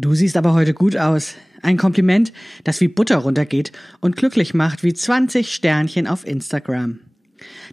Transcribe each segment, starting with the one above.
Du siehst aber heute gut aus. Ein Kompliment, das wie Butter runtergeht und glücklich macht wie 20 Sternchen auf Instagram.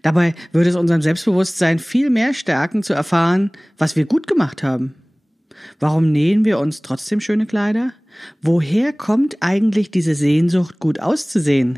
Dabei würde es unserem Selbstbewusstsein viel mehr stärken zu erfahren, was wir gut gemacht haben. Warum nähen wir uns trotzdem schöne Kleider? Woher kommt eigentlich diese Sehnsucht, gut auszusehen?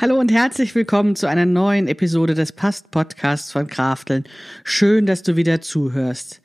Hallo und herzlich willkommen zu einer neuen Episode des Past Podcasts von Krafteln. Schön, dass du wieder zuhörst.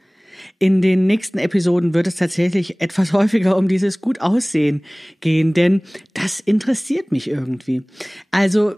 In den nächsten Episoden wird es tatsächlich etwas häufiger um dieses gut aussehen gehen, denn das interessiert mich irgendwie. Also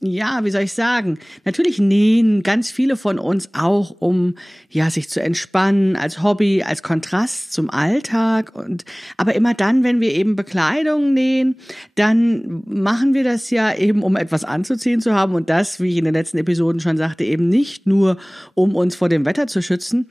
ja, wie soll ich sagen? Natürlich nähen ganz viele von uns auch, um ja sich zu entspannen als Hobby, als Kontrast zum Alltag und aber immer dann, wenn wir eben Bekleidung nähen, dann machen wir das ja eben, um etwas anzuziehen zu haben und das, wie ich in den letzten Episoden schon sagte, eben nicht nur, um uns vor dem Wetter zu schützen,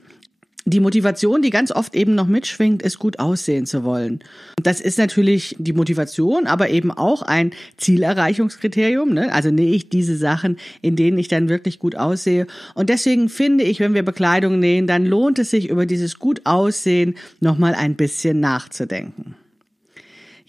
die Motivation, die ganz oft eben noch mitschwingt, ist gut aussehen zu wollen. Und das ist natürlich die Motivation, aber eben auch ein Zielerreichungskriterium. Ne? Also nähe ich diese Sachen, in denen ich dann wirklich gut aussehe. Und deswegen finde ich, wenn wir Bekleidung nähen, dann lohnt es sich, über dieses gut Aussehen nochmal ein bisschen nachzudenken.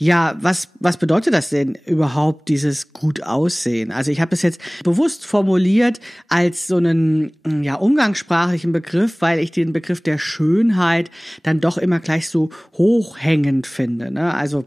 Ja, was, was bedeutet das denn überhaupt, dieses gut aussehen? Also ich habe das jetzt bewusst formuliert als so einen ja, umgangssprachlichen Begriff, weil ich den Begriff der Schönheit dann doch immer gleich so hochhängend finde. Ne? Also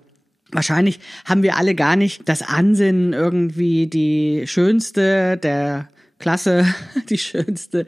Wahrscheinlich haben wir alle gar nicht das Ansinnen, irgendwie die schönste, der Klasse, die schönste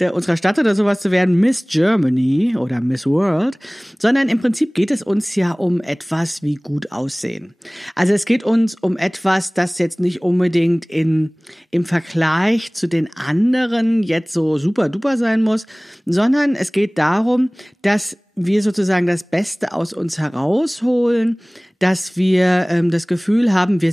der unserer Stadt oder sowas zu werden, Miss Germany oder Miss World, sondern im Prinzip geht es uns ja um etwas wie gut aussehen. Also es geht uns um etwas, das jetzt nicht unbedingt in, im Vergleich zu den anderen jetzt so super duper sein muss, sondern es geht darum, dass wir sozusagen das Beste aus uns herausholen, dass wir ähm, das Gefühl haben, wir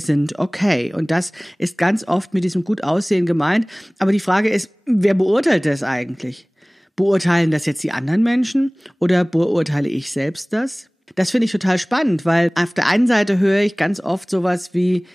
sind okay. Und das ist ganz oft mit diesem gut aussehen gemeint. Aber die Frage ist, wer beurteilt das eigentlich? Beurteilen das jetzt die anderen Menschen oder beurteile ich selbst das? Das finde ich total spannend, weil auf der einen Seite höre ich ganz oft sowas wie,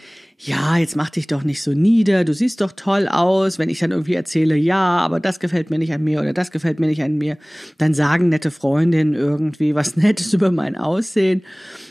ja, jetzt mach dich doch nicht so nieder, du siehst doch toll aus. Wenn ich dann irgendwie erzähle, ja, aber das gefällt mir nicht an mir oder das gefällt mir nicht an mir, dann sagen nette Freundinnen irgendwie was Nettes über mein Aussehen.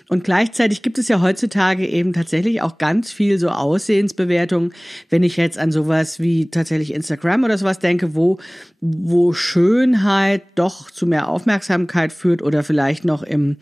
Und gleichzeitig gibt es ja heutzutage eben tatsächlich auch ganz viel so Aussehensbewertungen, wenn ich jetzt an sowas wie tatsächlich Instagram oder sowas denke, wo, wo Schönheit doch zu mehr Aufmerksamkeit führt oder vielleicht noch im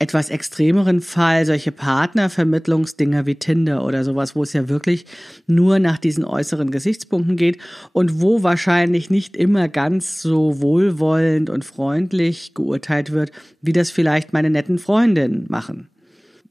etwas extremeren Fall solche Partnervermittlungsdinger wie Tinder oder sowas, wo es ja wirklich nur nach diesen äußeren Gesichtspunkten geht und wo wahrscheinlich nicht immer ganz so wohlwollend und freundlich geurteilt wird, wie das vielleicht meine netten Freundinnen machen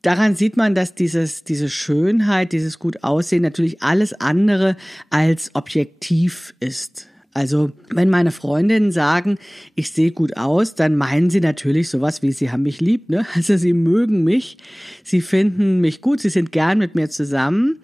daran sieht man, dass dieses, diese Schönheit, dieses gut Aussehen natürlich alles andere als objektiv ist. Also, wenn meine Freundinnen sagen, ich sehe gut aus, dann meinen sie natürlich sowas wie, sie haben mich lieb, ne? Also, sie mögen mich, sie finden mich gut, sie sind gern mit mir zusammen.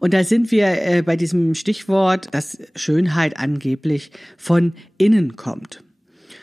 Und da sind wir äh, bei diesem Stichwort, dass Schönheit angeblich von innen kommt.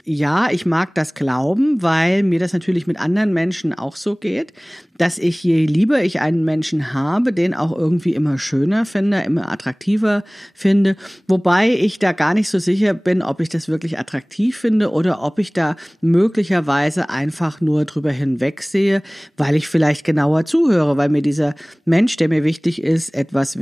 Ja, ich mag das glauben, weil mir das natürlich mit anderen Menschen auch so geht, dass ich je lieber ich einen Menschen habe, den auch irgendwie immer schöner finde, immer attraktiver finde, wobei ich da gar nicht so sicher bin, ob ich das wirklich attraktiv finde oder ob ich da möglicherweise einfach nur drüber hinwegsehe, weil ich vielleicht genauer zuhöre, weil mir dieser Mensch, der mir wichtig ist, etwas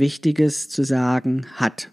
Wichtiges zu sagen hat.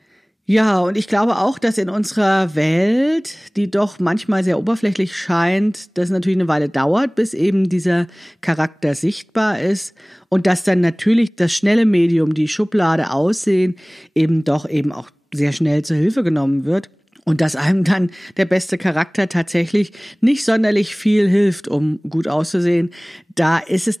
Ja, und ich glaube auch, dass in unserer Welt, die doch manchmal sehr oberflächlich scheint, das natürlich eine Weile dauert, bis eben dieser Charakter sichtbar ist und dass dann natürlich das schnelle Medium, die Schublade aussehen, eben doch eben auch sehr schnell zur Hilfe genommen wird. Und dass einem dann der beste Charakter tatsächlich nicht sonderlich viel hilft, um gut auszusehen. Da ist es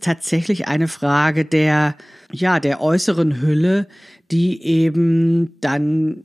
tatsächlich eine Frage der, ja, der äußeren Hülle, die eben dann,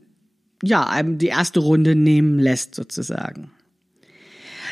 ja, einem die erste Runde nehmen lässt, sozusagen.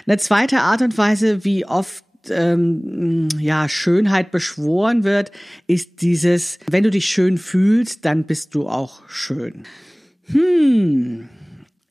Eine zweite Art und Weise, wie oft ähm, ja, Schönheit beschworen wird, ist dieses, wenn du dich schön fühlst, dann bist du auch schön. Hm,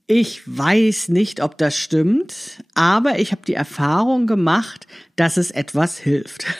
ich weiß nicht, ob das stimmt, aber ich habe die Erfahrung gemacht, dass es etwas hilft.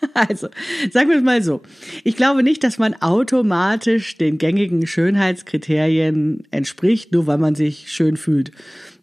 Also, sagen wir mal so. Ich glaube nicht, dass man automatisch den gängigen Schönheitskriterien entspricht, nur weil man sich schön fühlt.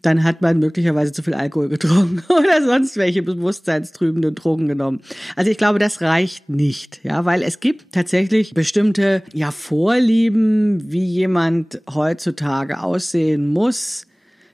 Dann hat man möglicherweise zu viel Alkohol getrunken oder sonst welche bewusstseinstrübenden Drogen genommen. Also ich glaube, das reicht nicht, ja, weil es gibt tatsächlich bestimmte, ja, Vorlieben, wie jemand heutzutage aussehen muss,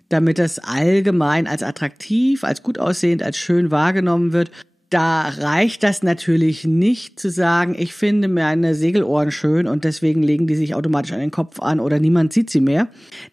damit das allgemein als attraktiv, als gut aussehend, als schön wahrgenommen wird da reicht das natürlich nicht zu sagen, ich finde meine Segelohren schön und deswegen legen die sich automatisch an den Kopf an oder niemand sieht sie mehr.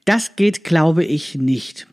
Das geht, glaube ich, nicht.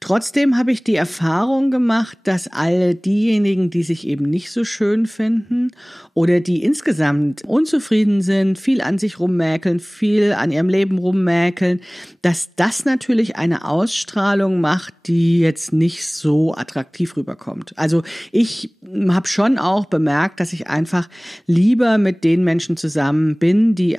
Trotzdem habe ich die Erfahrung gemacht, dass alle diejenigen, die sich eben nicht so schön finden oder die insgesamt unzufrieden sind, viel an sich rummäkeln, viel an ihrem Leben rummäkeln, dass das natürlich eine Ausstrahlung macht, die jetzt nicht so attraktiv rüberkommt. Also ich habe schon auch bemerkt, dass ich einfach lieber mit den Menschen zusammen bin, die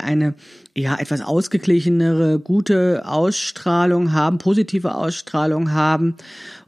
eine ja etwas ausgeglichenere, gute Ausstrahlung haben, positive Ausstrahlung haben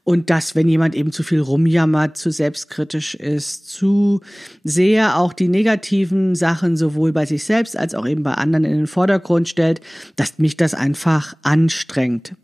und dass, wenn jemand eben zu viel rumjammert, zu selbstkritisch ist, zu sehr auch die negativen Sachen sowohl bei sich selbst als auch eben bei anderen in den Vordergrund stellt, dass mich das einfach anstrengt.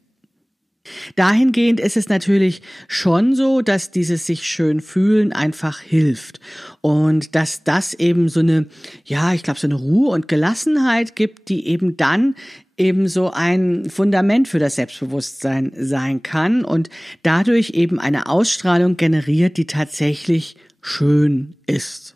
Dahingehend ist es natürlich schon so, dass dieses sich schön fühlen einfach hilft. Und dass das eben so eine, ja, ich glaube, so eine Ruhe und Gelassenheit gibt, die eben dann eben so ein Fundament für das Selbstbewusstsein sein kann und dadurch eben eine Ausstrahlung generiert, die tatsächlich schön ist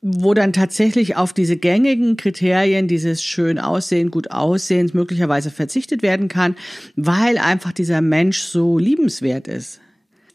wo dann tatsächlich auf diese gängigen Kriterien dieses schön aussehen, gut aussehens möglicherweise verzichtet werden kann, weil einfach dieser Mensch so liebenswert ist.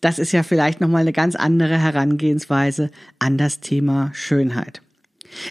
Das ist ja vielleicht nochmal eine ganz andere Herangehensweise an das Thema Schönheit.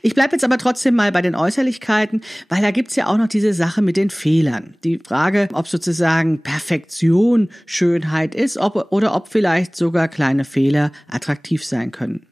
Ich bleibe jetzt aber trotzdem mal bei den Äußerlichkeiten, weil da gibt's ja auch noch diese Sache mit den Fehlern. Die Frage, ob sozusagen Perfektion Schönheit ist ob, oder ob vielleicht sogar kleine Fehler attraktiv sein können.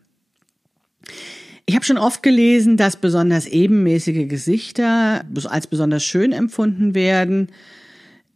Ich habe schon oft gelesen, dass besonders ebenmäßige Gesichter als besonders schön empfunden werden.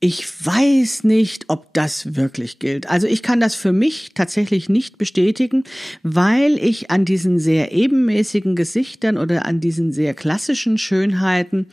Ich weiß nicht, ob das wirklich gilt. Also ich kann das für mich tatsächlich nicht bestätigen, weil ich an diesen sehr ebenmäßigen Gesichtern oder an diesen sehr klassischen Schönheiten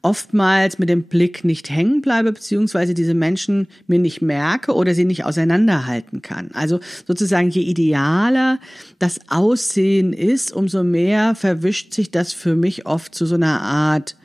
oftmals mit dem Blick nicht hängen bleibe, beziehungsweise diese Menschen mir nicht merke oder sie nicht auseinanderhalten kann. Also sozusagen, je idealer das Aussehen ist, umso mehr verwischt sich das für mich oft zu so einer Art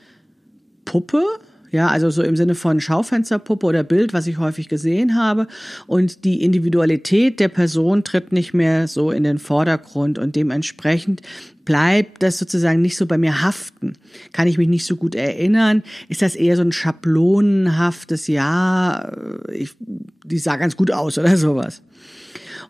Puppe, ja, also so im Sinne von Schaufensterpuppe oder Bild, was ich häufig gesehen habe. Und die Individualität der Person tritt nicht mehr so in den Vordergrund und dementsprechend bleibt das sozusagen nicht so bei mir haften. Kann ich mich nicht so gut erinnern? Ist das eher so ein schablonenhaftes, ja, ich, die sah ganz gut aus oder sowas.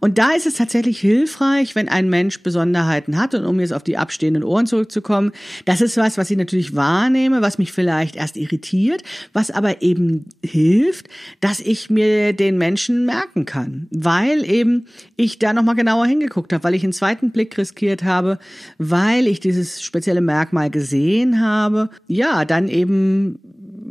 Und da ist es tatsächlich hilfreich, wenn ein Mensch Besonderheiten hat. Und um jetzt auf die abstehenden Ohren zurückzukommen, das ist was, was ich natürlich wahrnehme, was mich vielleicht erst irritiert, was aber eben hilft, dass ich mir den Menschen merken kann, weil eben ich da nochmal genauer hingeguckt habe, weil ich einen zweiten Blick riskiert habe, weil ich dieses spezielle Merkmal gesehen habe. Ja, dann eben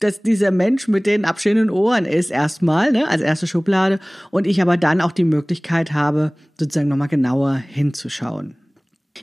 dass dieser Mensch mit den abstehenden Ohren ist erstmal, ne, als erste Schublade und ich aber dann auch die Möglichkeit habe, sozusagen nochmal genauer hinzuschauen.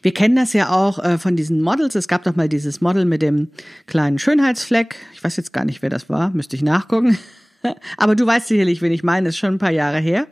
Wir kennen das ja auch äh, von diesen Models. Es gab doch mal dieses Model mit dem kleinen Schönheitsfleck. Ich weiß jetzt gar nicht, wer das war, müsste ich nachgucken. aber du weißt sicherlich, wen ich meine, ist schon ein paar Jahre her.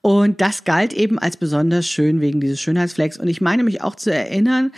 Und das galt eben als besonders schön wegen dieses Schönheitsflecks. Und ich meine mich auch zu erinnern,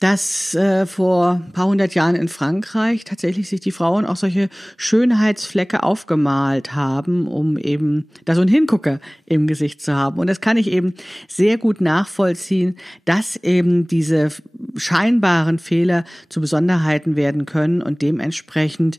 dass äh, vor ein paar hundert Jahren in Frankreich tatsächlich sich die Frauen auch solche Schönheitsflecke aufgemalt haben, um eben da so einen Hingucker im Gesicht zu haben. Und das kann ich eben sehr gut nachvollziehen, dass eben diese scheinbaren Fehler zu Besonderheiten werden können und dementsprechend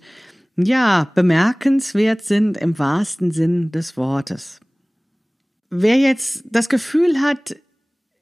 ja, bemerkenswert sind im wahrsten Sinn des Wortes. Wer jetzt das Gefühl hat,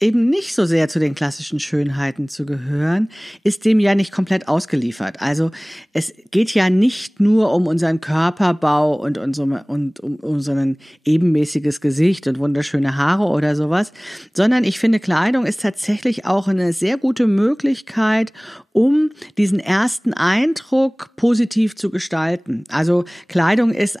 eben nicht so sehr zu den klassischen Schönheiten zu gehören, ist dem ja nicht komplett ausgeliefert. Also es geht ja nicht nur um unseren Körperbau und, und, und um, so ein ebenmäßiges Gesicht und wunderschöne Haare oder sowas, sondern ich finde, Kleidung ist tatsächlich auch eine sehr gute Möglichkeit, um diesen ersten Eindruck positiv zu gestalten. Also Kleidung ist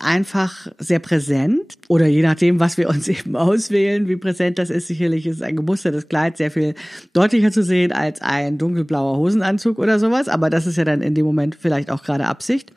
einfach sehr präsent oder je nachdem, was wir uns eben auswählen, wie präsent das ist, sicherlich ist ein gemustertes Kleid sehr viel deutlicher zu sehen als ein dunkelblauer Hosenanzug oder sowas, aber das ist ja dann in dem Moment vielleicht auch gerade Absicht.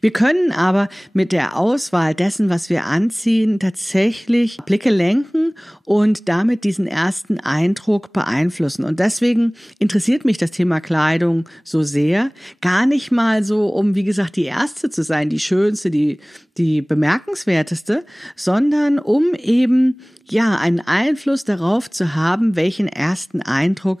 Wir können aber mit der Auswahl dessen, was wir anziehen, tatsächlich Blicke lenken und damit diesen ersten Eindruck beeinflussen. Und deswegen interessiert mich das Thema Kleidung so sehr. Gar nicht mal so, um, wie gesagt, die erste zu sein, die schönste, die, die bemerkenswerteste, sondern um eben ja, einen Einfluss darauf zu haben, welchen ersten Eindruck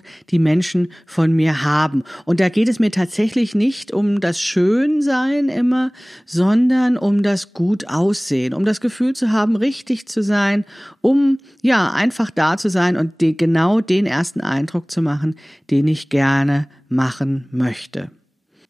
die Menschen von mir haben. Und da geht es mir tatsächlich nicht um das Schönsein immer, sondern um das gut aussehen, um das Gefühl zu haben, richtig zu sein, um ja, einfach da zu sein und die, genau den ersten Eindruck zu machen, den ich gerne machen möchte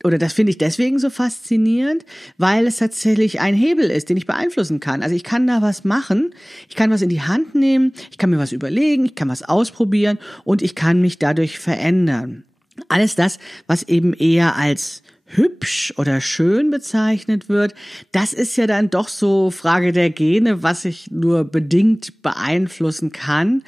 oder das finde ich deswegen so faszinierend, weil es tatsächlich ein Hebel ist, den ich beeinflussen kann. Also ich kann da was machen, ich kann was in die Hand nehmen, ich kann mir was überlegen, ich kann was ausprobieren und ich kann mich dadurch verändern. Alles das, was eben eher als hübsch oder schön bezeichnet wird, das ist ja dann doch so Frage der Gene, was ich nur bedingt beeinflussen kann.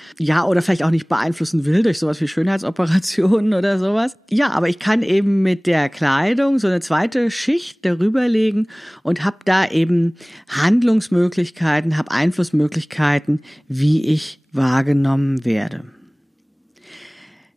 Ja, oder vielleicht auch nicht beeinflussen will durch sowas wie Schönheitsoperationen oder sowas. Ja, aber ich kann eben mit der Kleidung so eine zweite Schicht darüber legen und habe da eben Handlungsmöglichkeiten, habe Einflussmöglichkeiten, wie ich wahrgenommen werde.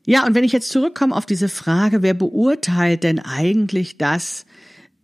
Ja, und wenn ich jetzt zurückkomme auf diese Frage, wer beurteilt denn eigentlich das,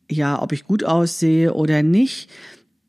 ja, ob ich gut aussehe oder nicht,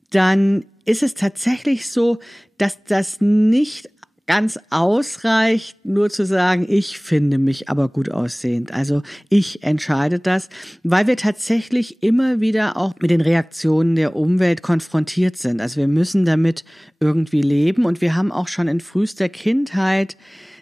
dann ist es tatsächlich so, dass das nicht ganz ausreicht, nur zu sagen, ich finde mich aber gut aussehend. Also ich entscheide das, weil wir tatsächlich immer wieder auch mit den Reaktionen der Umwelt konfrontiert sind. Also wir müssen damit irgendwie leben und wir haben auch schon in frühester Kindheit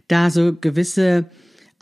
da so gewisse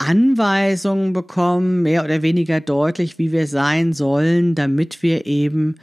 Anweisungen bekommen, mehr oder weniger deutlich, wie wir sein sollen, damit wir eben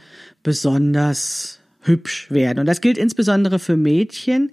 besonders hübsch werden. Und das gilt insbesondere für Mädchen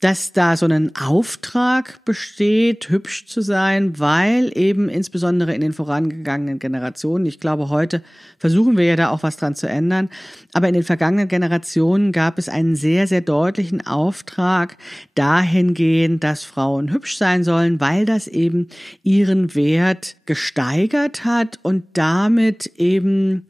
dass da so ein Auftrag besteht, hübsch zu sein, weil eben insbesondere in den vorangegangenen Generationen, ich glaube, heute versuchen wir ja da auch was dran zu ändern, aber in den vergangenen Generationen gab es einen sehr, sehr deutlichen Auftrag dahingehend, dass Frauen hübsch sein sollen, weil das eben ihren Wert gesteigert hat und damit eben,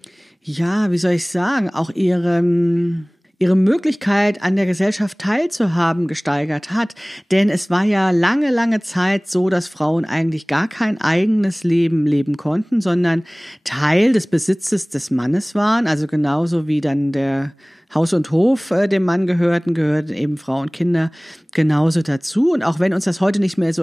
ja, wie soll ich sagen, auch ihrem, ihre Möglichkeit an der Gesellschaft teilzuhaben gesteigert hat. Denn es war ja lange, lange Zeit so, dass Frauen eigentlich gar kein eigenes Leben leben konnten, sondern Teil des Besitzes des Mannes waren. Also genauso wie dann der Haus und Hof äh, dem Mann gehörten, gehörten eben Frau und Kinder genauso dazu. Und auch wenn uns das heute nicht mehr so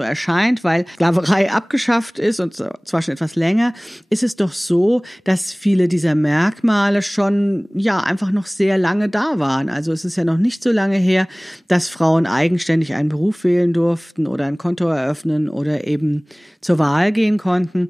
erscheint, weil Sklaverei abgeschafft ist und zwar schon etwas länger, ist es doch so, dass viele dieser Merkmale schon ja einfach noch sehr lange da waren. Also es ist ja noch nicht so lange her, dass Frauen eigenständig einen Beruf wählen durften oder ein Konto eröffnen oder eben zur Wahl gehen konnten.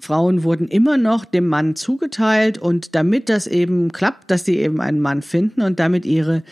Frauen wurden immer noch dem Mann zugeteilt und damit das eben klappt, dass die eben einen Mann finden und damit ihre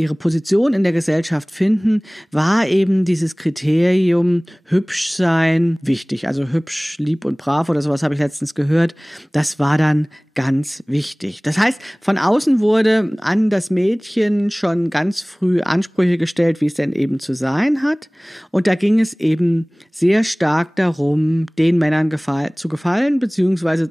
ihre Position in der Gesellschaft finden, war eben dieses Kriterium hübsch sein wichtig. Also hübsch, lieb und brav oder sowas habe ich letztens gehört. Das war dann ganz wichtig. Das heißt, von außen wurde an das Mädchen schon ganz früh Ansprüche gestellt, wie es denn eben zu sein hat. Und da ging es eben sehr stark darum, den Männern zu gefallen, beziehungsweise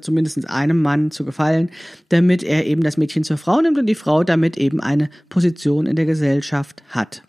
zumindest einem Mann zu gefallen, damit er eben das Mädchen zur Frau nimmt und die Frau damit eben eine Position in der Gesellschaft hat.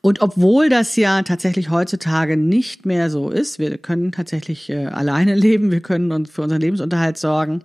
Und obwohl das ja tatsächlich heutzutage nicht mehr so ist, wir können tatsächlich äh, alleine leben, wir können uns für unseren Lebensunterhalt sorgen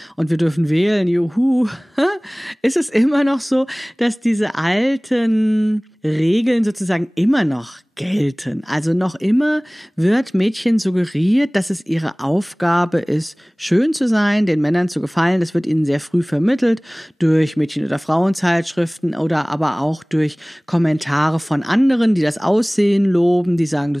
und wir dürfen wählen, juhu, ist es immer noch so, dass diese alten Regeln sozusagen immer noch gelten. Also noch immer wird Mädchen suggeriert, dass es ihre Aufgabe ist, schön zu sein, den Männern zu gefallen. Das wird ihnen sehr früh vermittelt durch Mädchen- oder Frauenzeitschriften oder aber auch durch Kommentare von anderen, die das Aussehen loben, die sagen, du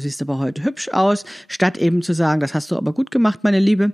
siehst aber heute hübsch aus, statt eben zu sagen, das hast du aber gut gemacht, meine Liebe.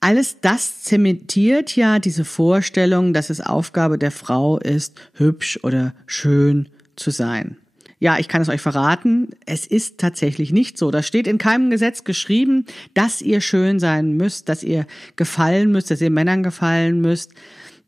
Alles das zementiert ja diese Vorstellung, dass es Aufgabe der Frau ist, hübsch oder schön zu sein. Ja, ich kann es euch verraten, es ist tatsächlich nicht so. Da steht in keinem Gesetz geschrieben, dass ihr schön sein müsst, dass ihr gefallen müsst, dass ihr Männern gefallen müsst.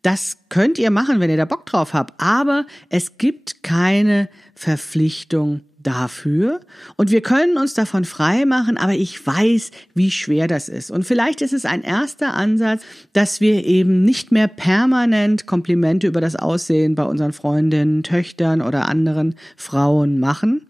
Das könnt ihr machen, wenn ihr da Bock drauf habt. Aber es gibt keine Verpflichtung dafür und wir können uns davon frei machen, aber ich weiß, wie schwer das ist. Und vielleicht ist es ein erster Ansatz, dass wir eben nicht mehr permanent Komplimente über das Aussehen bei unseren Freundinnen, Töchtern oder anderen Frauen machen,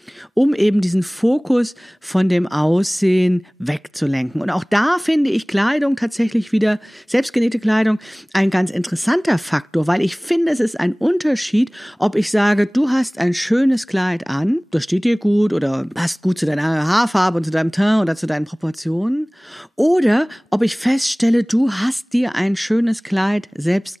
um eben diesen Fokus von dem Aussehen wegzulenken. Und auch da finde ich Kleidung tatsächlich wieder, selbstgenähte Kleidung, ein ganz interessanter Faktor, weil ich finde, es ist ein Unterschied, ob ich sage, du hast ein schönes Kleid an, das steht dir gut oder passt gut zu deiner Haarfarbe und zu deinem Teint oder zu deinen Proportionen, oder ob ich feststelle, du hast dir ein schönes Kleid selbst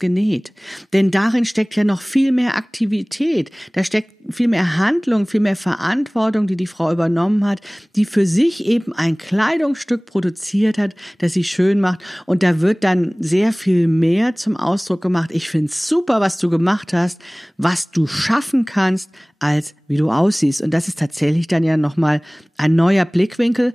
genäht. Denn darin steckt ja noch viel mehr Aktivität, da steckt viel mehr Handlung, viel mehr Verantwortung, die die Frau übernommen hat, die für sich eben ein Kleidungsstück produziert hat, das sie schön macht. Und da wird dann sehr viel mehr zum Ausdruck gemacht. Ich finde es super, was du gemacht hast, was du schaffen kannst, als wie du aussiehst. Und das ist tatsächlich dann ja nochmal ein neuer Blickwinkel,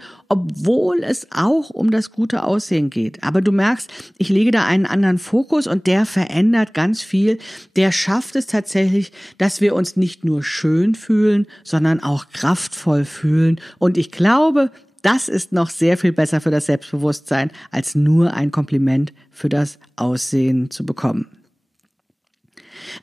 obwohl es auch um das gute Aussehen geht. Aber du merkst, ich lege da einen anderen Fokus und der verändert ganz viel. Der schafft es tatsächlich, dass wir uns nicht nur schön fühlen, sondern auch kraftvoll fühlen. Und ich glaube, das ist noch sehr viel besser für das Selbstbewusstsein, als nur ein Kompliment für das Aussehen zu bekommen.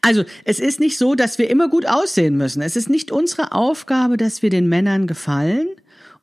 Also, es ist nicht so, dass wir immer gut aussehen müssen. Es ist nicht unsere Aufgabe, dass wir den Männern gefallen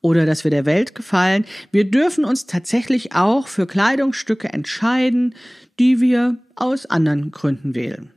oder dass wir der Welt gefallen. Wir dürfen uns tatsächlich auch für Kleidungsstücke entscheiden, die wir aus anderen Gründen wählen.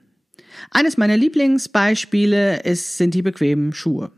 Eines meiner Lieblingsbeispiele ist, sind die bequemen Schuhe.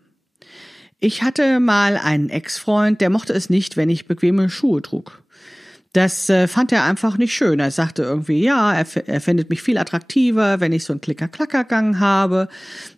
Ich hatte mal einen Ex-Freund, der mochte es nicht, wenn ich bequeme Schuhe trug. Das äh, fand er einfach nicht schön. Er sagte irgendwie, ja, er, er findet mich viel attraktiver, wenn ich so einen Klicker-Klacker-Gang habe,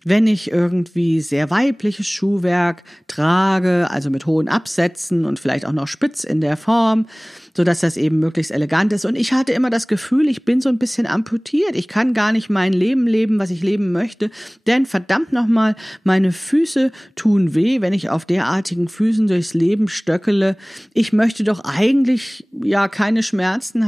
wenn ich irgendwie sehr weibliches Schuhwerk trage, also mit hohen Absätzen und vielleicht auch noch spitz in der Form so dass das eben möglichst elegant ist. Und ich hatte immer das Gefühl, ich bin so ein bisschen amputiert. Ich kann gar nicht mein Leben leben, was ich leben möchte. Denn verdammt nochmal, meine Füße tun weh, wenn ich auf derartigen Füßen durchs Leben stöckele. Ich möchte doch eigentlich ja keine Schmerzen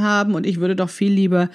haben und ich würde doch viel lieber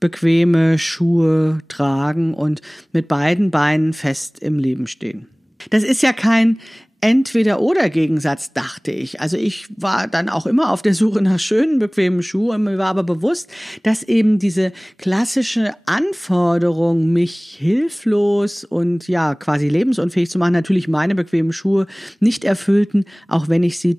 bequeme Schuhe tragen und mit beiden Beinen fest im Leben stehen. Das ist ja kein entweder oder Gegensatz, dachte ich. Also ich war dann auch immer auf der Suche nach schönen, bequemen Schuhen mir war aber bewusst, dass eben diese klassische Anforderung, mich hilflos und ja, quasi lebensunfähig zu machen, natürlich meine bequemen Schuhe nicht erfüllten, auch wenn ich sie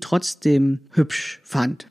trotzdem hübsch fand.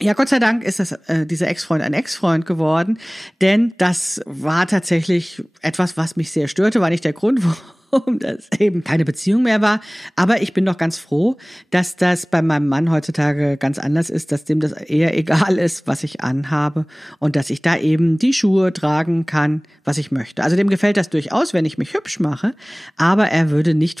Ja, Gott sei Dank ist das, äh, dieser Ex-Freund ein Ex-Freund geworden, denn das war tatsächlich etwas, was mich sehr störte, war nicht der Grund, warum das eben keine Beziehung mehr war. Aber ich bin doch ganz froh, dass das bei meinem Mann heutzutage ganz anders ist, dass dem das eher egal ist, was ich anhabe und dass ich da eben die Schuhe tragen kann, was ich möchte. Also dem gefällt das durchaus, wenn ich mich hübsch mache, aber er würde nicht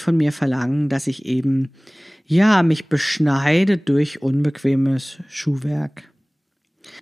von mir verlangen, dass ich eben ja, mich beschneide durch unbequemes Schuhwerk.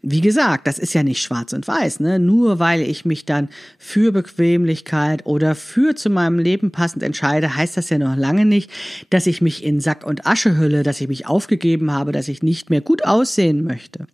Wie gesagt, das ist ja nicht schwarz und weiß, ne? Nur weil ich mich dann für Bequemlichkeit oder für zu meinem Leben passend entscheide, heißt das ja noch lange nicht, dass ich mich in Sack und Asche hülle, dass ich mich aufgegeben habe, dass ich nicht mehr gut aussehen möchte.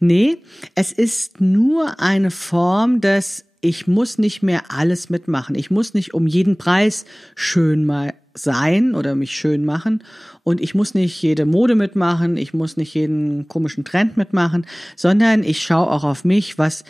Nee, es ist nur eine Form des ich muss nicht mehr alles mitmachen. Ich muss nicht um jeden Preis schön mal sein oder mich schön machen. Und ich muss nicht jede Mode mitmachen, ich muss nicht jeden komischen Trend mitmachen, sondern ich schaue auch auf mich, was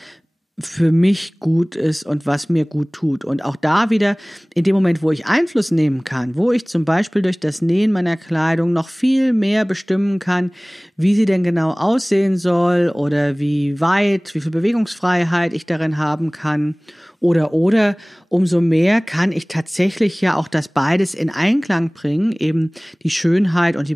für mich gut ist und was mir gut tut. Und auch da wieder in dem Moment, wo ich Einfluss nehmen kann, wo ich zum Beispiel durch das Nähen meiner Kleidung noch viel mehr bestimmen kann, wie sie denn genau aussehen soll oder wie weit, wie viel Bewegungsfreiheit ich darin haben kann oder oder umso mehr kann ich tatsächlich ja auch das beides in Einklang bringen, eben die Schönheit und die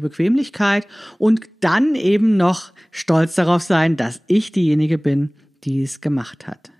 Bequemlichkeit und dann eben noch stolz darauf sein, dass ich diejenige bin, die es gemacht hat.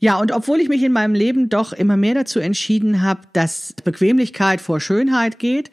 Ja, und obwohl ich mich in meinem Leben doch immer mehr dazu entschieden habe, dass Bequemlichkeit vor Schönheit geht,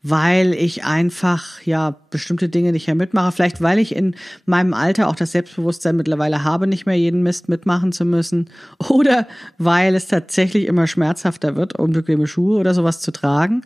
weil ich einfach ja bestimmte Dinge nicht mehr mitmache, vielleicht weil ich in meinem Alter auch das Selbstbewusstsein mittlerweile habe, nicht mehr jeden Mist mitmachen zu müssen oder weil es tatsächlich immer schmerzhafter wird, unbequeme Schuhe oder sowas zu tragen,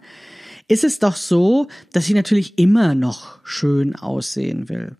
ist es doch so, dass ich natürlich immer noch schön aussehen will.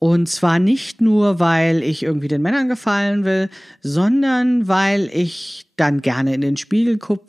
Und zwar nicht nur, weil ich irgendwie den Männern gefallen will, sondern weil ich dann gerne in den Spiegel guck,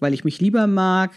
weil ich mich lieber mag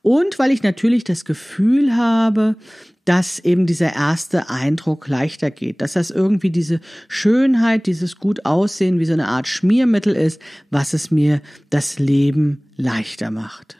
und weil ich natürlich das Gefühl habe, dass eben dieser erste Eindruck leichter geht, dass das irgendwie diese Schönheit, dieses gut aussehen wie so eine Art Schmiermittel ist, was es mir das Leben leichter macht.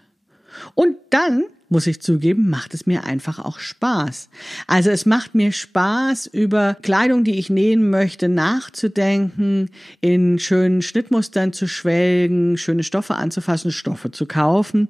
Und dann muss ich zugeben, macht es mir einfach auch Spaß. Also es macht mir Spaß, über Kleidung, die ich nähen möchte, nachzudenken, in schönen Schnittmustern zu schwelgen, schöne Stoffe anzufassen, Stoffe zu kaufen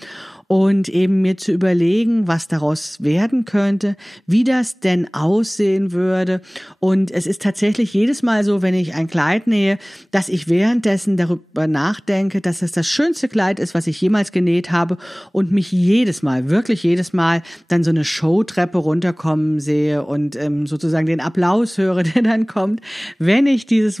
und eben mir zu überlegen, was daraus werden könnte, wie das denn aussehen würde. Und es ist tatsächlich jedes Mal so, wenn ich ein Kleid nähe, dass ich währenddessen darüber nachdenke, dass es das schönste Kleid ist, was ich jemals genäht habe und mich jedes Mal, wirklich jedes Mal dann so eine Showtreppe runterkommen sehe und ähm, sozusagen den Applaus höre, der dann kommt, wenn ich dieses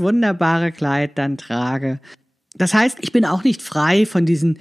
wunderbare Kleid dann trage. Das heißt, ich bin auch nicht frei von diesen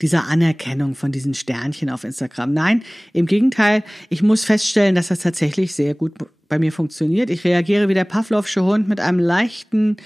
dieser Anerkennung von diesen Sternchen auf Instagram. Nein, im Gegenteil, ich muss feststellen, dass das tatsächlich sehr gut bei mir funktioniert. Ich reagiere wie der Pavlovsche Hund mit einem leichten,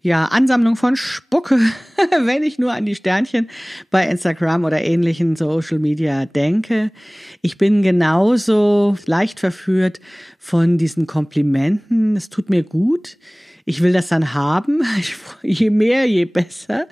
ja, Ansammlung von Spucke, wenn ich nur an die Sternchen bei Instagram oder ähnlichen Social Media denke. Ich bin genauso leicht verführt von diesen Komplimenten. Es tut mir gut ich will das dann haben. Je mehr, je besser.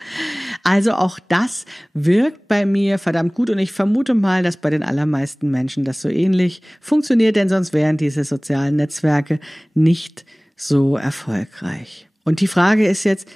Also auch das wirkt bei mir verdammt gut und ich vermute mal, dass bei den allermeisten Menschen das so ähnlich funktioniert, denn sonst wären diese sozialen Netzwerke nicht so erfolgreich. Und die Frage ist jetzt,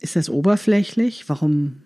ist das oberflächlich? Warum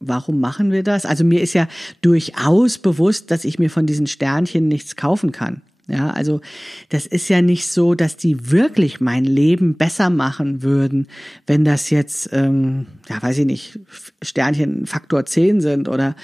warum machen wir das? Also mir ist ja durchaus bewusst, dass ich mir von diesen Sternchen nichts kaufen kann. Ja, also das ist ja nicht so, dass die wirklich mein Leben besser machen würden, wenn das jetzt, ähm, ja, weiß ich nicht, Sternchen Faktor 10 sind oder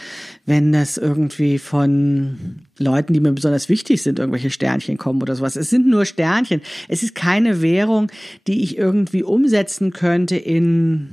wenn das irgendwie von Leuten, die mir besonders wichtig sind, irgendwelche Sternchen kommen oder sowas. Es sind nur Sternchen. Es ist keine Währung, die ich irgendwie umsetzen könnte in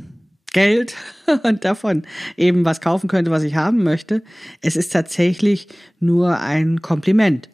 Geld und davon eben was kaufen könnte, was ich haben möchte. Es ist tatsächlich nur ein Kompliment.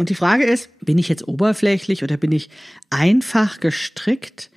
Und die Frage ist, bin ich jetzt oberflächlich oder bin ich einfach gestrickt,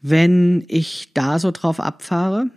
wenn ich da so drauf abfahre?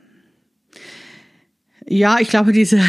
Ja, ich glaube, diese,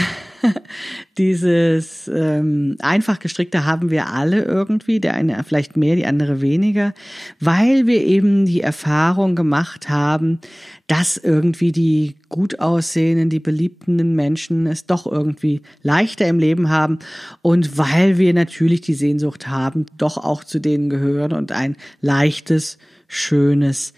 dieses ähm, einfach gestrickte haben wir alle irgendwie, der eine vielleicht mehr, die andere weniger, weil wir eben die Erfahrung gemacht haben, dass irgendwie die gut aussehenden, die beliebten Menschen es doch irgendwie leichter im Leben haben und weil wir natürlich die Sehnsucht haben, doch auch zu denen gehören und ein leichtes, schönes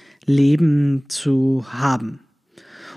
Leben zu haben.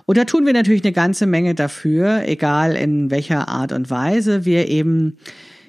Und da tun wir natürlich eine ganze Menge dafür, egal in welcher Art und Weise wir eben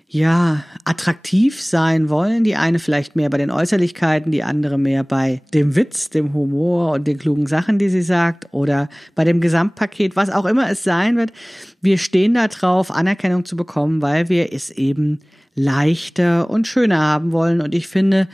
ja, attraktiv sein wollen. Die eine vielleicht mehr bei den Äußerlichkeiten, die andere mehr bei dem Witz, dem Humor und den klugen Sachen, die sie sagt oder bei dem Gesamtpaket, was auch immer es sein wird. Wir stehen da drauf, Anerkennung zu bekommen, weil wir es eben leichter und schöner haben wollen. Und ich finde,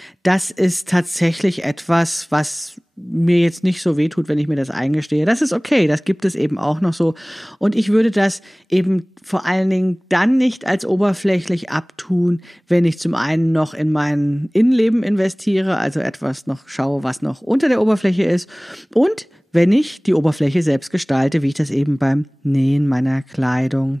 das ist tatsächlich etwas, was mir jetzt nicht so wehtut, wenn ich mir das eingestehe. Das ist okay, das gibt es eben auch noch so. Und ich würde das eben vor allen Dingen dann nicht als oberflächlich abtun, wenn ich zum einen noch in mein Innenleben investiere, also etwas noch schaue, was noch unter der Oberfläche ist. Und wenn ich die Oberfläche selbst gestalte, wie ich das eben beim Nähen meiner Kleidung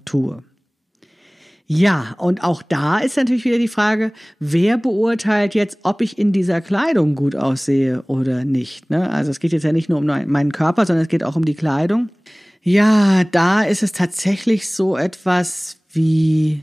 tue. Ja, und auch da ist natürlich wieder die Frage, wer beurteilt jetzt, ob ich in dieser Kleidung gut aussehe oder nicht. Ne? Also es geht jetzt ja nicht nur um meinen Körper, sondern es geht auch um die Kleidung. Ja, da ist es tatsächlich so etwas wie,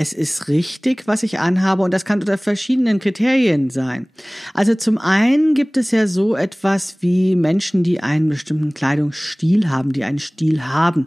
es ist richtig, was ich anhabe und das kann unter verschiedenen Kriterien sein. Also zum einen gibt es ja so etwas wie Menschen, die einen bestimmten Kleidungsstil haben, die einen Stil haben.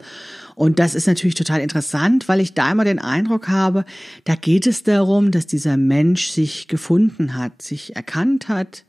Und das ist natürlich total interessant, weil ich da immer den Eindruck habe, da geht es darum, dass dieser Mensch sich gefunden hat, sich erkannt hat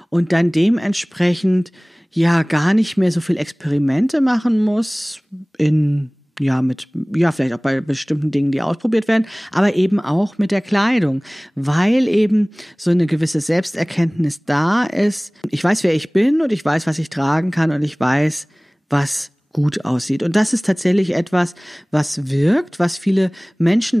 und dann dementsprechend ja gar nicht mehr so viel Experimente machen muss in ja, mit, ja, vielleicht auch bei bestimmten Dingen, die ausprobiert werden, aber eben auch mit der Kleidung, weil eben so eine gewisse Selbsterkenntnis da ist. Ich weiß, wer ich bin und ich weiß, was ich tragen kann und ich weiß, was gut aussieht. Und das ist tatsächlich etwas, was wirkt, was viele Menschen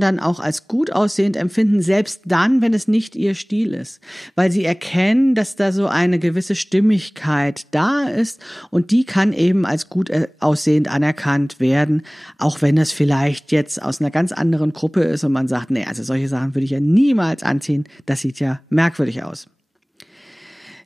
dann auch als gut aussehend empfinden, selbst dann, wenn es nicht ihr Stil ist, weil sie erkennen, dass da so eine gewisse Stimmigkeit da ist und die kann eben als gut aussehend anerkannt werden, auch wenn das vielleicht jetzt aus einer ganz anderen Gruppe ist und man sagt, nee, also solche Sachen würde ich ja niemals anziehen, das sieht ja merkwürdig aus.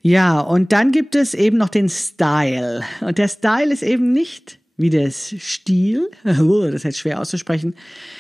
Ja, und dann gibt es eben noch den Style. Und der Style ist eben nicht wie das Stil, das ist schwer auszusprechen,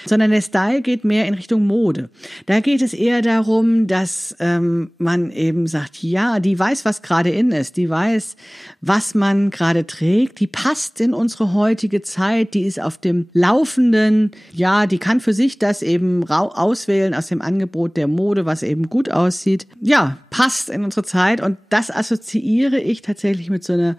sondern der Style geht mehr in Richtung Mode. Da geht es eher darum, dass ähm, man eben sagt, ja, die weiß, was gerade in ist, die weiß, was man gerade trägt, die passt in unsere heutige Zeit, die ist auf dem Laufenden, ja, die kann für sich das eben auswählen aus dem Angebot der Mode, was eben gut aussieht. Ja, passt in unsere Zeit und das assoziiere ich tatsächlich mit so einer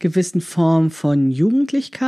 gewissen Form von Jugendlichkeit.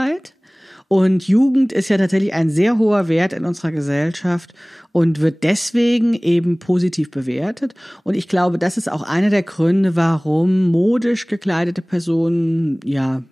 Und Jugend ist ja tatsächlich ein sehr hoher Wert in unserer Gesellschaft und wird deswegen eben positiv bewertet. Und ich glaube, das ist auch einer der Gründe, warum modisch gekleidete Personen ja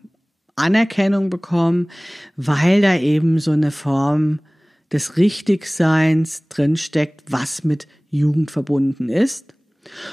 Anerkennung bekommen, weil da eben so eine Form des Richtigseins drinsteckt, was mit Jugend verbunden ist.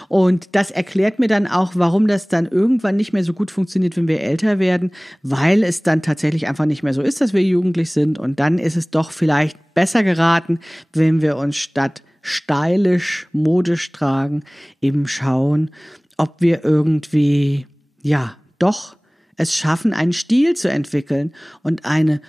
Und das erklärt mir dann auch, warum das dann irgendwann nicht mehr so gut funktioniert, wenn wir älter werden, weil es dann tatsächlich einfach nicht mehr so ist, dass wir jugendlich sind. Und dann ist es doch vielleicht besser geraten, wenn wir uns statt stylisch, modisch tragen, eben schauen, ob wir irgendwie, ja, doch es schaffen, einen Stil zu entwickeln und eine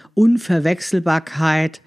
Unverwechselbarkeit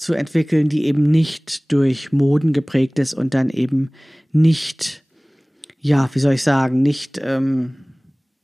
zu entwickeln, die eben nicht durch Moden geprägt ist und dann eben nicht, ja, wie soll ich sagen, nicht ähm,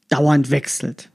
dauernd wechselt.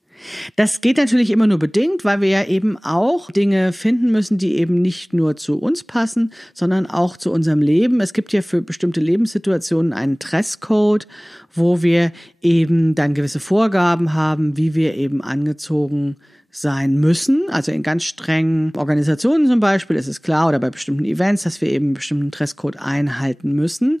Das geht natürlich immer nur bedingt, weil wir ja eben auch Dinge finden müssen, die eben nicht nur zu uns passen, sondern auch zu unserem Leben. Es gibt ja für bestimmte Lebenssituationen einen Dresscode, wo wir eben dann gewisse Vorgaben haben, wie wir eben angezogen sein müssen. Also in ganz strengen Organisationen zum Beispiel ist es klar oder bei bestimmten Events, dass wir eben einen bestimmten Dresscode einhalten müssen.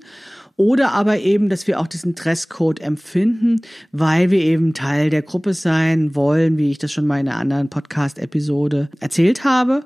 Oder aber eben, dass wir auch diesen Dresscode empfinden, weil wir eben Teil der Gruppe sein wollen, wie ich das schon mal in einer anderen Podcast-Episode erzählt habe.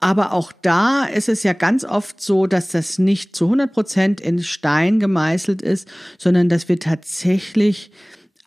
Aber auch da ist es ja ganz oft so, dass das nicht zu 100 Prozent in Stein gemeißelt ist, sondern dass wir tatsächlich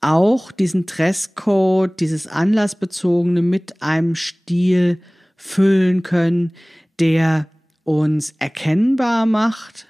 auch diesen Dresscode, dieses Anlassbezogene mit einem Stil füllen können, der uns erkennbar macht.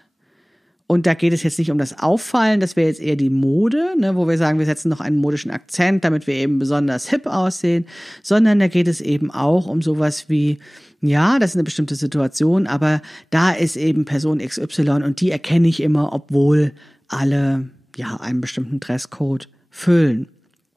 Und da geht es jetzt nicht um das Auffallen, das wäre jetzt eher die Mode, ne, wo wir sagen, wir setzen noch einen modischen Akzent, damit wir eben besonders hip aussehen, sondern da geht es eben auch um sowas wie, ja, das ist eine bestimmte Situation, aber da ist eben Person XY und die erkenne ich immer, obwohl alle ja einen bestimmten Dresscode füllen.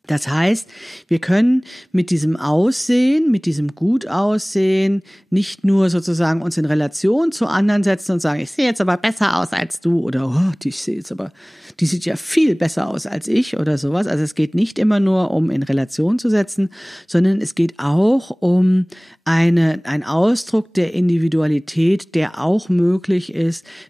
Das heißt, wir können mit diesem Aussehen, mit diesem Gutaussehen nicht nur sozusagen uns in Relation zu anderen setzen und sagen, ich sehe jetzt aber besser aus als du oder oh, die sehe jetzt aber, die sieht ja viel besser aus als ich oder sowas. Also es geht nicht immer nur um in Relation zu setzen, sondern es geht auch um eine, ein Ausdruck der Individualität, der auch möglich ist,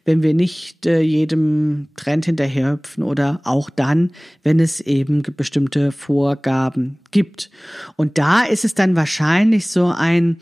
wenn wir nicht äh, jedem Trend hinterherhüpfen oder auch dann, wenn es eben bestimmte Vorgaben gibt. Und da ist es dann wahrscheinlich so ein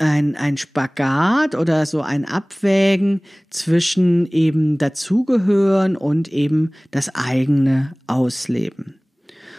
ein, ein Spagat oder so ein Abwägen zwischen eben dazugehören und eben das eigene Ausleben.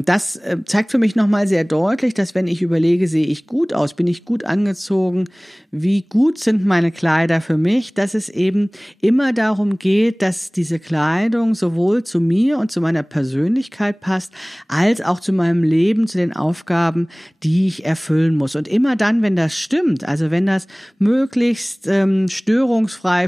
Das äh, zeigt für mich nochmal sehr deutlich, dass wenn ich überlege, sehe ich gut aus, bin ich gut angezogen, wie gut sind meine Kleider für mich, dass es eben immer darum geht, dass diese Kleidung sowohl zu mir und zu meiner Persönlichkeit passt, als auch zu meinem Leben, zu den Aufgaben, die ich erfüllen muss. Und immer dann, wenn das stimmt, also wenn das möglichst ähm, störungsfrei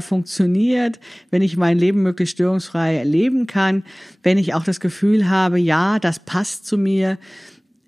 funktioniert, wenn ich mein Leben möglichst störungsfrei erleben kann, wenn ich auch das Gefühl habe, ja, das passt zu mir,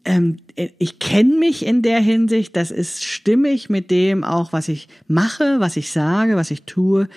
ähm, ich kenne mich in der Hinsicht, das ist stimmig mit dem auch, was ich mache, was ich sage, was ich tue,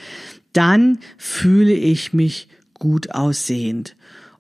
dann fühle ich mich gut aussehend.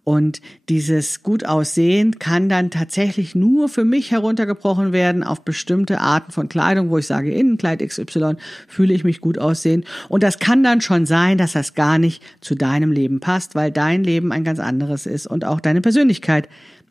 Und dieses gut aussehen kann dann tatsächlich nur für mich heruntergebrochen werden auf bestimmte Arten von Kleidung, wo ich sage, Innenkleid XY fühle ich mich gut aussehen. Und das kann dann schon sein, dass das gar nicht zu deinem Leben passt, weil dein Leben ein ganz anderes ist und auch deine Persönlichkeit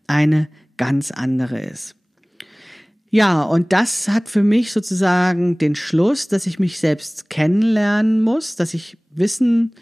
eine ganz andere ist. Ja, und das hat für mich sozusagen den Schluss, dass ich mich selbst kennenlernen muss, dass ich wissen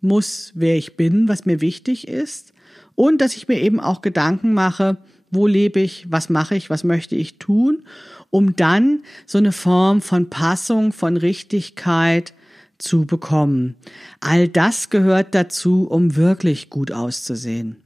muss, wer ich bin, was mir wichtig ist und dass ich mir eben auch Gedanken mache, wo lebe ich, was mache ich, was möchte ich tun, um dann so eine Form von Passung, von Richtigkeit zu bekommen. All das gehört dazu, um wirklich gut auszusehen.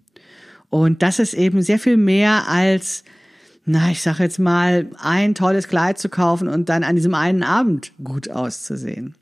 Und das ist eben sehr viel mehr als, na, ich sage jetzt mal, ein tolles Kleid zu kaufen und dann an diesem einen Abend gut auszusehen.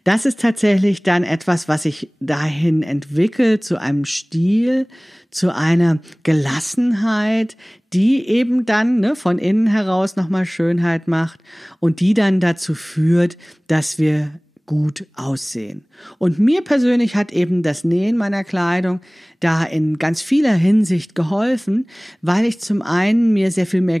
Das ist tatsächlich dann etwas, was sich dahin entwickelt zu einem Stil, zu einer Gelassenheit, die eben dann ne, von innen heraus nochmal Schönheit macht und die dann dazu führt, dass wir gut aussehen. Und mir persönlich hat eben das Nähen meiner Kleidung da in ganz vieler Hinsicht geholfen, weil ich zum einen mir sehr viel mehr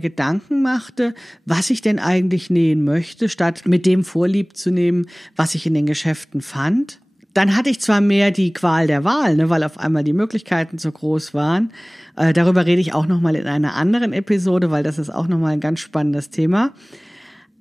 Gedanken machte, was ich denn eigentlich nähen möchte, statt mit dem Vorlieb zu nehmen, was ich in den Geschäften fand. Dann hatte ich zwar mehr die Qual der Wahl, ne, weil auf einmal die Möglichkeiten so groß waren. Äh, darüber rede ich auch nochmal in einer anderen Episode, weil das ist auch nochmal ein ganz spannendes Thema.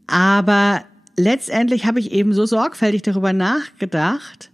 Aber letztendlich habe ich eben so sorgfältig darüber nachgedacht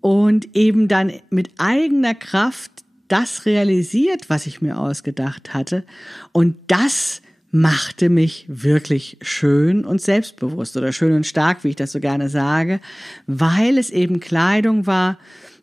und eben dann mit eigener Kraft das realisiert, was ich mir ausgedacht hatte. Und das machte mich wirklich schön und selbstbewusst oder schön und stark, wie ich das so gerne sage, weil es eben Kleidung war,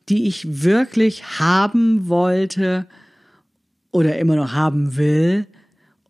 die ich wirklich haben wollte oder immer noch haben will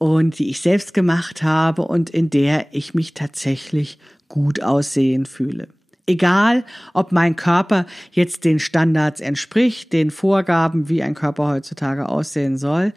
und die ich selbst gemacht habe und in der ich mich tatsächlich gut aussehen fühle. Egal, ob mein Körper jetzt den Standards entspricht, den Vorgaben, wie ein Körper heutzutage aussehen soll.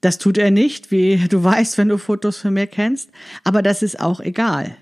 Das tut er nicht, wie du weißt, wenn du Fotos von mir kennst. Aber das ist auch egal.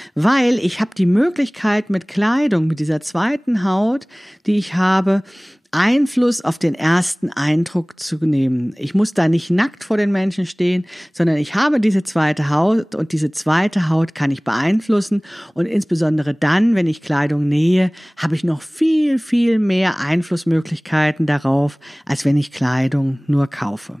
Weil ich habe die Möglichkeit mit Kleidung, mit dieser zweiten Haut, die ich habe, Einfluss auf den ersten Eindruck zu nehmen. Ich muss da nicht nackt vor den Menschen stehen, sondern ich habe diese zweite Haut und diese zweite Haut kann ich beeinflussen und insbesondere dann, wenn ich Kleidung nähe, habe ich noch viel, viel mehr Einflussmöglichkeiten darauf, als wenn ich Kleidung nur kaufe.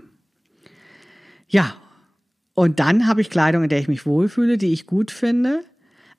Ja, und dann habe ich Kleidung, in der ich mich wohlfühle, die ich gut finde,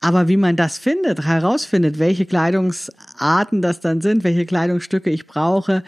aber wie man das findet, herausfindet, welche Kleidungsarten das dann sind, welche Kleidungsstücke ich brauche,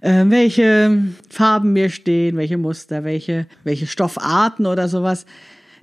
äh, welche Farben mir stehen, welche Muster, welche, welche Stoffarten oder sowas,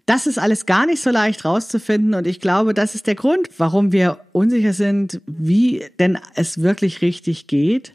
das ist alles gar nicht so leicht rauszufinden und ich glaube, das ist der Grund, warum wir unsicher sind, wie denn es wirklich richtig geht,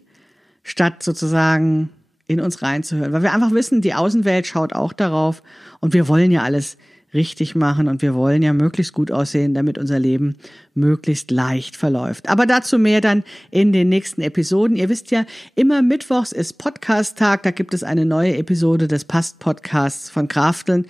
statt sozusagen in uns reinzuhören. Weil wir einfach wissen, die Außenwelt schaut auch darauf und wir wollen ja alles richtig machen und wir wollen ja möglichst gut aussehen, damit unser Leben möglichst leicht verläuft. Aber dazu mehr dann in den nächsten Episoden. Ihr wisst ja, immer Mittwochs ist Podcast-Tag, da gibt es eine neue Episode des Past-Podcasts von Krafteln.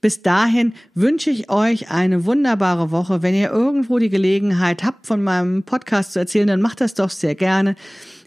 Bis dahin wünsche ich euch eine wunderbare Woche. Wenn ihr irgendwo die Gelegenheit habt, von meinem Podcast zu erzählen, dann macht das doch sehr gerne.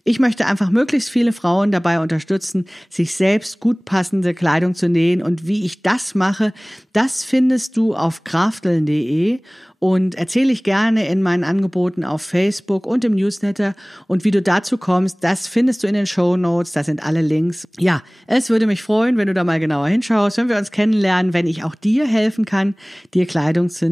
Ich möchte einfach möglichst viele Frauen dabei unterstützen, sich selbst gut passende Kleidung zu nähen. Und wie ich das mache, das findest du auf krafteln.de und erzähle ich gerne in meinen Angeboten auf Facebook und im Newsletter. Und wie du dazu kommst, das findest du in den Show Notes. Da sind alle Links. Ja, es würde mich freuen, wenn du da mal genauer hinschaust, wenn wir uns kennenlernen, wenn ich auch dir helfen kann, dir Kleidung zu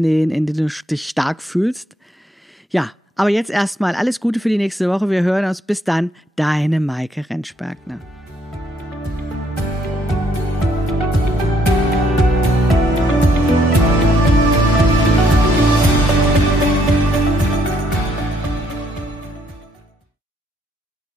nähen, in der du dich stark fühlst. Ja, aber jetzt erstmal alles Gute für die nächste Woche. Wir hören uns. Bis dann, deine Maike Rentschbergner.